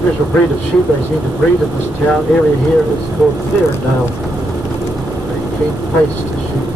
special breed of sheep they seem to breed in this town area here. It's called Clarendale. Very keen faced sheep.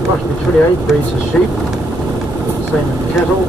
Approximately 28 breeds of sheep. Same in cattle.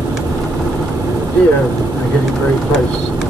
Deer are getting very close.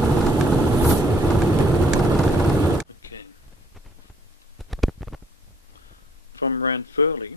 From Ranfurly,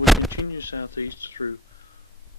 we continue southeast through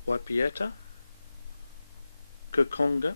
Waipiata, Kokonga,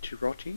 Tiroiti,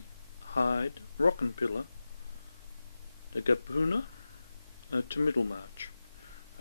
Hyde, Rock and Pillar, the Ngapuna, uh, to Middlemarch.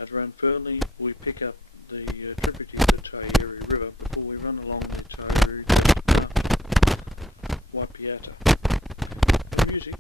At Ranfurly, we pick up the uh, tributary of the Taieri River before we run along the Taieri to Waipiata. The music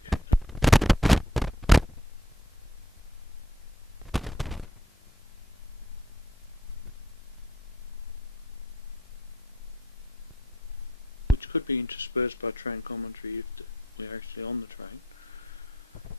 which could be interspersed by train commentary if we're actually on the train.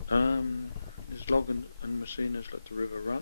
Um, there's Loggins and Messina's Let the River Run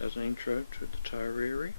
as an intro to the Taieri.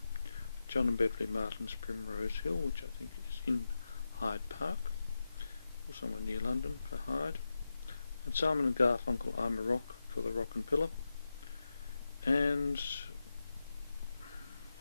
John and Beverley Martyn's Primrose Hill, which I think is in Hyde Park, or somewhere near London for Hyde. And Simon and Garfunkel, I'm a Rock for the Rock and Pillar. And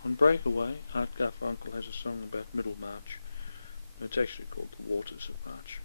on Breakaway, Art Garfunkel has a song about Middlemarch. It's actually called The Waters of March.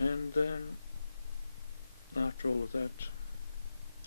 And then, after all of that,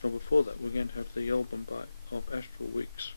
or before that, we're going to have the album by of Astral Weeks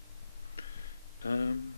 um,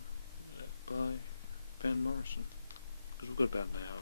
by Van Morrison. Because we've got about an hour